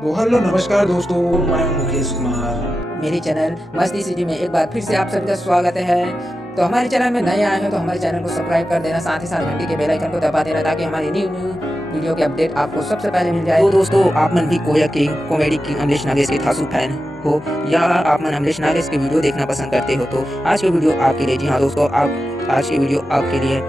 तो हेलो नमस्कार दोस्तों मैं हूँ मुकेश कुमार। मेरे चैनल मस्ती सिटी में एक बार फिर से आप सभी का स्वागत है। तो हमारे चैनल में नए आए हैं तो हमारे चैनल को सब्सक्राइब कर देना साथ ही साथ घंटी के बेल आइकन को दबा देना ताकि हमारी न्यू न्यू वीडियो की अपडेट आपको सबसे पहले मिल जाए। तो दोस्तों आप मन भी कोया king comedy king Amrish Nagesh के थासु फ़ैन हो या आप मन अमरीश नागेश की वीडियो देखना पसंद करते हो तो आज की वीडियो आपके लिए जी हाँ दोस्तों आप आज की वीडियो आपके लिए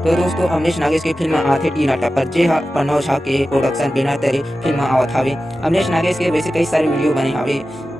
तो दोस्तों अमरीश नागेश की फ़िल्म आथे टीना पर जे प्रणव झा के प्रोडक्शन बिना तेरे फ़िल्म आवत हावे। अमरीश नागेश के वैसे कई सारे वीडियो बने हावे।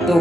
तो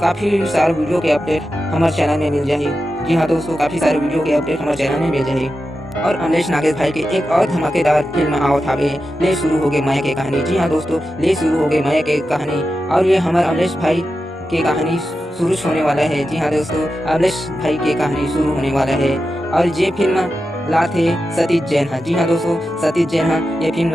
काफ़ी सारे वीडियो के अपडेट हमारे चैनल में मिल जाए। जी हाँ दोस्तों, काफ़ी सारे वीडियो के अपडेट हमारे चैनल में मिल जाए। और अमरीश नागेश भाई के एक और धमाकेदार फ़िल्म आवत हावे, ले शुरू हो गए माया के कहानी। जी हाँ दोस्तों, ले शुरू हो गए माया के कहानी। और ये हमारे अमरीश भाई की कहानी शुरू होने वाला है। जी हाँ दोस्तों अमरीश भाई की कहानी शुरू होने वाला है। और ये फ़िल्म लाथे। सतीश जैन है। जी हाँ दोस्तों सतीश जैन है, ये फ़िल्म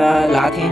लाथे।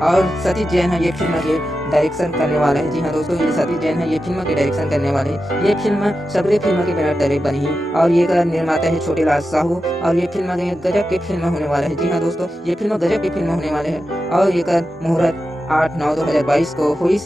और सतीश जैन है, ये फ़िल्म के डायरेक्शन करने वाला है। जी हाँ दोस्तों, ये सतीश जैन है, ये फ़िल्म के डायरेक्शन करने वाले हैं। ये फ़िल्म सबरे फ़िल्म के बिना डायरेक्ट बनी है। और ये का निर्माता है छोटे लाल साहू। और ये फ़िल्म गजब की फ़िल्म होने वाला है। जी हाँ दोस्तों, ये फ़िल्म गजब की फ़िल्म होने वाले है। और ये का मुहूर्त आठ नौ दो हज़ार बाईस को हुई।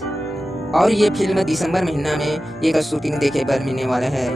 और ये फ़िल्म दिसंबर महीना में ये का शूटिंग देखे पर मिलने वाला है।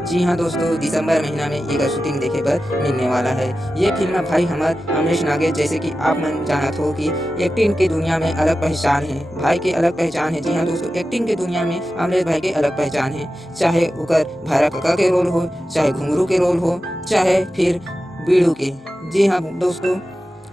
जी हाँ दोस्तों, दिसंबर महीना में एक शूटिंग देखे पर मिलने वाला है। ये फ़िल्म भाई हमार, अमरीश नागेश जैसे कि आप मन जानत हो कि एक्टिंग की दुनिया में अलग पहचान है। भाई की अलग पहचान है। जी हाँ दोस्तों एक्टिंग की दुनिया में अमरीश भाई की अलग पहचान है। चाहे उकर भारा कका के रोल हो, चाहे घुंगरू के रोल हो, चाहे फिर बीड़ू के। जी हाँ दोस्तों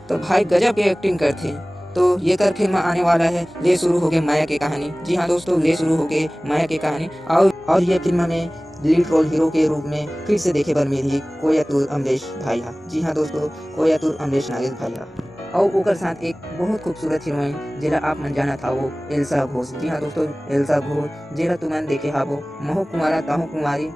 तो भाई गजब की एक्टिंग करते तो ये कर फ़िल्म आने वाला है, ले शुरू हो गए माया की कहानी। जी हाँ दोस्तों, ले शुरू हो गए माया की कहानी। और और ये फ़िल्म में लीड रोल हीरो के रूप में फिर से देखे पर मिली कोयतुर अमरेश भाइया जी हाँ दोस्तों, कोयतुर अमरेश नागेश भाइया और ओकर साथ एक बहुत खूबसूरत हीरोइन जेला आप मन जाना था वो, एल्सा घोष। जी हाँ दोस्तों, एल्सा घोष जेला तुमन देखे हाबो। महू कुमारा ताहू कुमारी,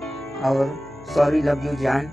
और सॉरी लव यू जान।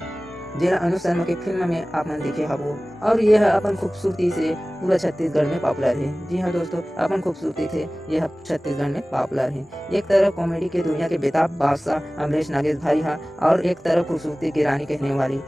जेला अनु शर्मा के फ़िल्म में आप मन देखे हबो। और यह अपन खूबसूरती से पूरा छत्तीसगढ़ में पॉपुलर है। जी हाँ दोस्तों, अपन खूबसूरती थे यह छत्तीसगढ़ में पॉपुलर है। एक तरफ़ कॉमेडी के दुनिया के बेताब बादशाह अमरीश नागेश भाई हाँ और एक तरफ़ खूबसूरती की रानी कहने वाली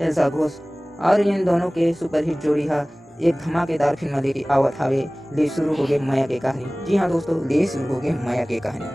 एल्सा घोष। और इन दोनों के सुपरहिट जोड़ी हा, एक धमाकेदार फ़िल्म लेके आवत हावे। ले शुरू हो गए माया की कहानी। जी हाँ दोस्तों ले शुरू हो गए माया की कहानी।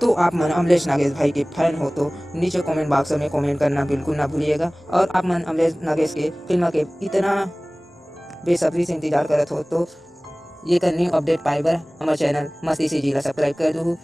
तो आप मन अमलेश नागेश भाई के फ़ैन हो तो नीचे कमेंट बॉक्स में कमेंट करना बिल्कुल ना भूलिएगा। और आप मन अमलेश नागेश के फ़िल्म के इतना बेसब्री से इंतज़ार करते हो तो ये कर न्यू अपडेट पाए बर हमारे चैनल मस्ती से जिला सब्सक्राइब कर दूँ।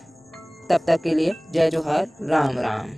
तब तक के लिए जय जोहार, राम राम।